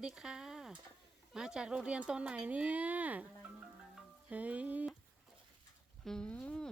วัสดีค่ะ มาจากโรงเรียนตอนไหนเนี่ยอะไรนี่มาเฮ้ยอืม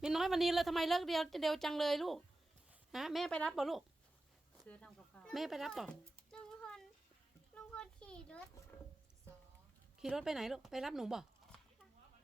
มีน้อยวันนี้แล้วทำไมเลิกเรียนเร็วจังเลยลูกฮะแม่ไปรับบ่ลูกซื้อทำกับข้าวแม่ไปรับบ่ลุงพลลุงพลขี่รถขี่รถไปไหนลูกไปรับหนูบ่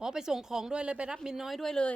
อ๋อไปส่งของด้วยเลยไปรับมินน้อยด้วยเลย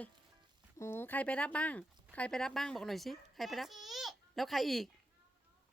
โอ้ใครไปรับบ้าง ใครไปรับบ้างบอกหน่อยสิใครไปรับชี้แล้วใครอีก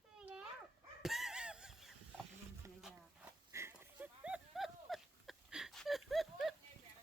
ไปแล้ว ลุงเสียยา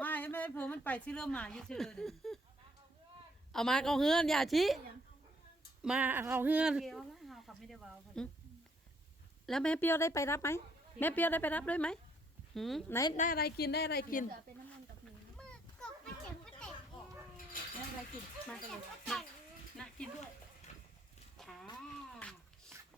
ไม่ไม่ได้เผื่อมันไปชื่อเรื่องหมาอยู่ชื่อเลยเอามาเขาเฮือนอย่าชี้มาเขาเฮือน เกลียวแล้วเฮาขับไม่ได้เว้าเพิ่นแล้วแม่เปรี้ยวได้ไปรับไหมแม่เปรี้ยวได้ไปรับด้วยไหมหืมไหนได้อะไรกินได้อะไรกินมือกบไปเจ็บไปเตะได้อะไรกินมากันเลยมานะกินด้วยอ่า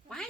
ไว้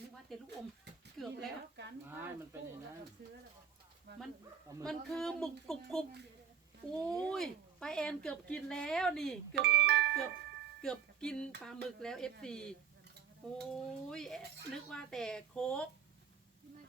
นึกว่าแต่ลูกอมเกือบแล้ว กันไม่มันเป็นอย่างนั้น ซื้อแล้ว มันปลาหมึมันกคือหมุกกรุบกรุบอุ้ยป้าแอนเกือบกินแล้วนี่ เกือบเกือบเกือบกินปลาหมึกแล้วเอฟซีโอ้ยนึกว่าแต่โค้กอืม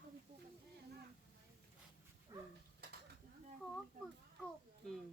โค้กบึกกบอืม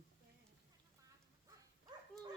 นี่ไง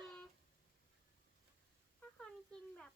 ถ้าคนกินแบบ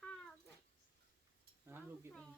ข้าวแบบนะลุงกินเอง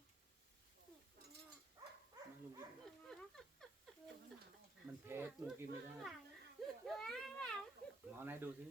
ผิดเนี่ยนะลุงกินเองนะ มันเผ็ดลุงกินไม่ได้หลังดูข้างหลังหมอไหนดูสิ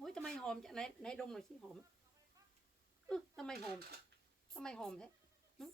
อุ้ยทำไมหอมจะไหนไหนดมหน่อยสิหอมเออทำไมหอมทำไมหอมแท้หึ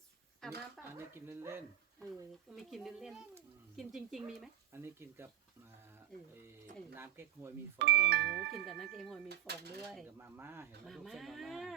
อาบน้ำเปล่าอันนี้กินเล่นเออก็ไม่กินเล่นๆอืมๆกินจริง ๆ มีไหม อันนี้กินกับอ่าเออไอ้เออ น้ำเก๊กฮวยมีฟองโอ้โหกินกับน้ำเกงหวยมีฟองด้วยกินกับมาม่าเห็นไหมมาลูกม่าเส้นมาม่า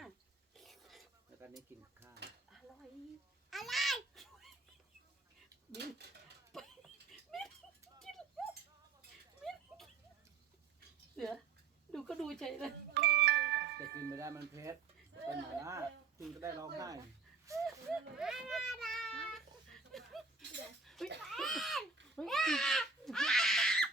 แล้วก็อันนี้กินกับข้าวอร่อยอะไร มิ้นมินกินแล้วมิ้นเสือดูก็ดูเฉยเลยแต่กินไม่ได้มันเผ็ดเป็นหมาล่าคุณก็ได้ร้องไห้เฮ้ยเฮ้ย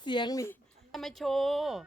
เสียงนี่ มาโชว์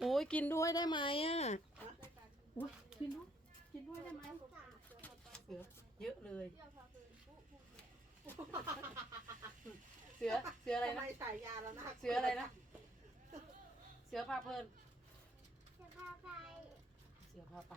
โอ้ยกินด้วยได้ไหมอะอุ้ยกินด้วยกินด้วยได้ไหมเสือเยอะเลย เสือเสืออะไรนะฉายาแล้วนะเสืออะไรนะ เสือพาเพลินจะพาไปเสือพาไป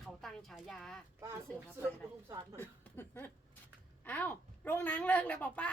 เขาตั้งฉายาป้าเสืเสืออพาเสืไปอนะลุงสอนมันเอ้าโรงหนังเลิกแล้วเปล่าป้า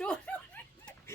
ดูดู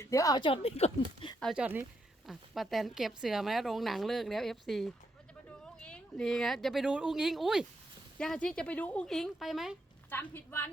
เดี๋ยวเอาจดนี้ก่อน เอาจดนี้อะป้าแตนเก็บเสือมาแล้วโรงหนังเลิกแล้วเอฟซีจะไปดูลุงอิงนี่ไงจะไปดูอุ้งอิง อุ้ยยาชิจะไปดูอุ้งอิงไปไหมจำผิดวัน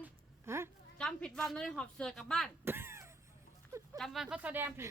ฮะจำผิดวันเลยหอบเสือกลับบ้านจำวันเขาแสดงผิด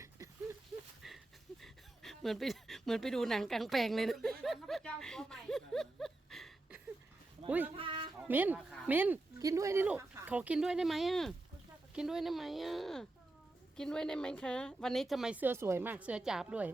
เหมือนไปเหมือนไปดูหนังกลางแปลงเลยนะเขาไปเจ้าตัวใหม่อุ้ยมินมินกินด้วยดิลูกขอกินด้วยได้ไหมอะกินด้วยได้ไหมอะ กินด้วยได้ไหมคะ วันนี้ทำไมเสื้อสวยมากเสื้อจาบด้วย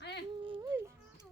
เอ้ย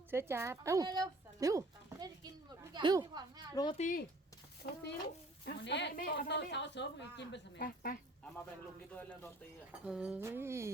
เสื้อจาบ เอ้าเร็วเร็วได้กินหมดทุกอย่างเร็วที่ผ่านมาโรตีโรตีลูกเอาวันเอานี้ไปแม่โตเอาโตไปแม่เสาเสริมอีกกินไปสมัยไปไปเอามาแบ่งลุงกินด้วยเรื่องดนตรีอะเฮ้ย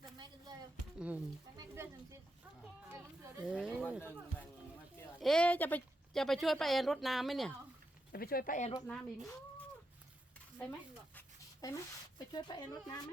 แต่แม่กันเลยอืมแม่กันเดือนหนึ่งชิ้นเดือนน้ำเสือเอด้วยอวันหนึ่งแบ่งมาเที่ยวเอ๊ะจะไปจะไปช่วยป้าแอนรดน้ำไหมเนี่ย จะไปช่วยป้าแอนรดน้ำอีกไหมไปไหม ไปไหมไปช่วยป้าแอนรดน้ำไหม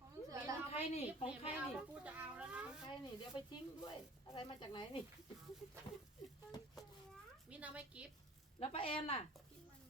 ของเสือของใครนี่ของใครนี่กูจะเอาแล้วนะของใครนี่เดี๋ยวไปทิ้งด้วย อะไรมาจากไหนนี่มีน้ำไม่กิฟแล้วป้าแอนล่ะ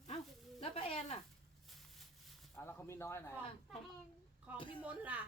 เอ้าแล้วป้าแอนล่ะอะแล้วเขามีน้อยไหนอะของของพี่มนต์ล่ะ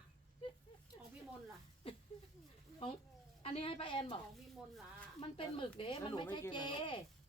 ของพี่มนต์ล่ะของอันนี้ให้ป้าแอนบอกของพี่มนต์ล่ะ มันเป็นหมึกเด้มันไม่ใช่เจ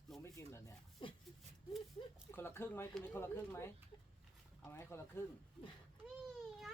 หนูไม่กินเหรอเนี่ย คนละครึ่งไหมคุณมีคนละครึ่งไหม เอาไหมคนละครึ่ง นี่ไง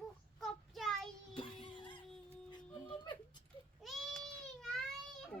บุกกบใหญ่นี่ไง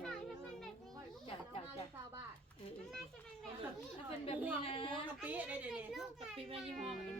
น่าจะเป็นแบบนี้จ้ะจ้ะจ้ะชาวบ้านเออเออเอน่าอจะเป็นแบบนี้มันเป็นแบบนี้นะกะปิได้เดี๋ยวนี้ลูกกะปิแม่ยี่ห้อมันมี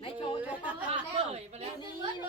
ไหนโชว์โชว์ป้าขาดแล้เปิวดไปแล้วนี่นี่ไง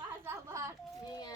ว่าชาวบ้านนี่ไง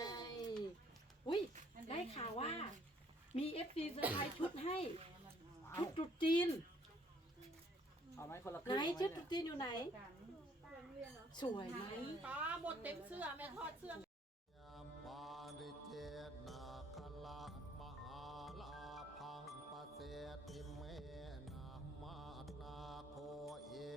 อุ้ยได้ข่าวว่า มีเอฟซีเซอร์ไพรส์ชุดให้ ชุดตรุษจีน เอาไหมคนละครึ่งาไหมชุดนตุ๊กจีนอยู่ไหน สวยไหม ปลาหมดเต็มเสื้อแม่ทอดเสื้อ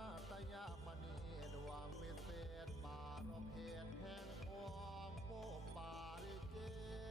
นาตยามณีดวงวิเศษบารมเหตุแห่งความโปปาริเจ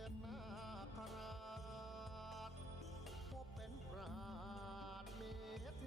นนาคราชพบเป็นปราดเมีเท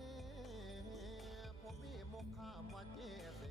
พมีมุขามวเจส